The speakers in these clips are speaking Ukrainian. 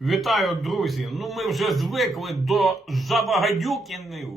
Вітаю, друзі! Ну ми вже звикли до жабагадюкінів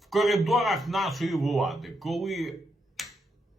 в коридорах нашої влади, коли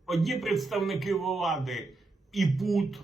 одні представники влади і пут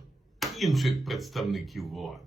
інших представників влади.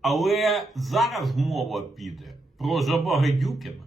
Але зараз мова піде про Жабагадюкіна,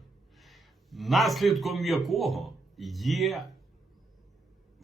наслідком якого є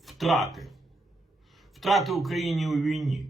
втрати. Втрати Україні у війні,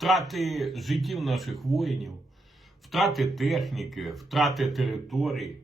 втрати життів наших воїнів, втрати техніки, втрати територій.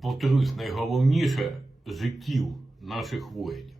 Повторюсь, найголовніше життів наших воїнів.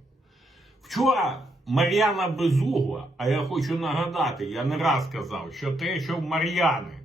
Вчора Мар'яна Безугла, а я хочу нагадати, я не раз казав, що те, що в Мар'яни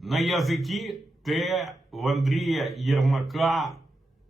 на язикі, те в Андрія Єрмака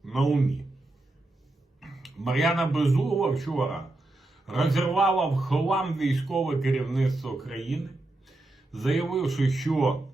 на умі. Мар'яна Безугла вчора розірвала в хлам військове керівництво країни, заявивши, що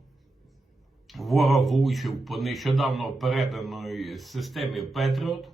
ворог влучив по нещодавно переданої системі Петріот,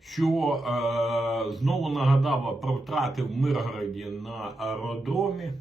що е, знову нагадала про втрати в Миргороді на аеродромі.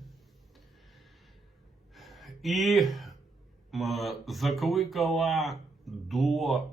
І закликала до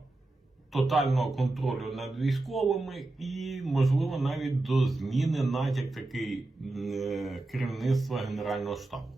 тотального контролю над військовими і, можливо, навіть до зміни натяк такий е, керівництва Генерального штабу.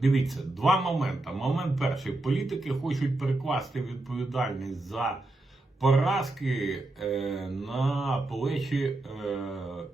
Дивіться, два моменти. Момент перший. Політики хочуть перекласти відповідальність за поразки е, на плечі е,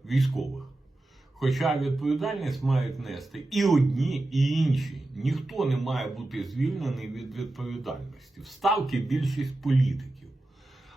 військових. Хоча відповідальність мають нести і одні, і інші. Ніхто не має бути звільнений від відповідальності. Вставки більшість політиків,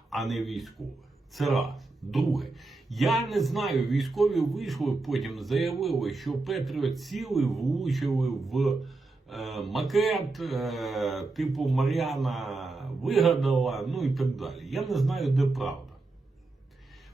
а не військових. Це раз. Друге, я не знаю, військові вийшли потім, заявили, що Петріот цілий влучили в е, макет, е, типу Мар'яна вигадала, ну і так далі. Я не знаю, де правда.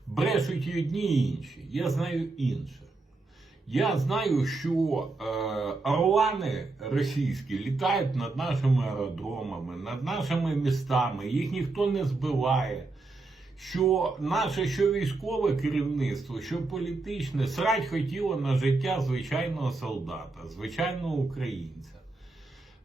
Брешуть і одні і інші. Я знаю інше. Я знаю, що е, орлани російські літають над нашими аеродромами, над нашими містами, їх ніхто не збиває. Що наше що військове керівництво, що політичне, срать хотіло на життя звичайного солдата, звичайного українця.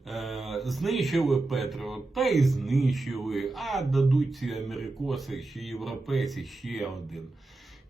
Е, знищили Петро, та й знищили, а дадуть ці америкоси, ще європейці, ще один.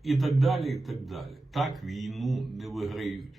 І так далі, і так далі. Так війну не виграють.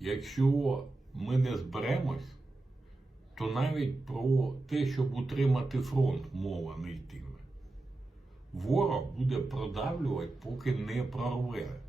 Якщо ми не зберемось, то навіть про те, щоб утримати фронт, мова не йтиме. Ворог буде продавлювати, поки не прорве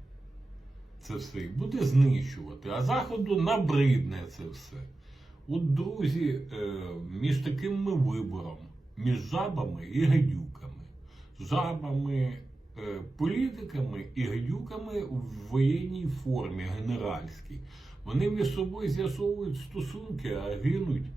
це все і буде знищувати, а Заходу набридне це все. От, друзі, е, між таким вибором, між жабами і гадюками, жабами, політиками і гадюками в воєнній формі генеральській. Вони між собою з'ясовують стосунки, а гинуть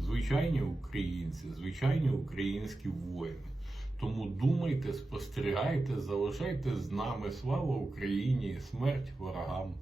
звичайні українці, звичайні українські воїни. Тому думайте, спостерігайте, залишайте з нами. Слава Україні! Смерть ворогам!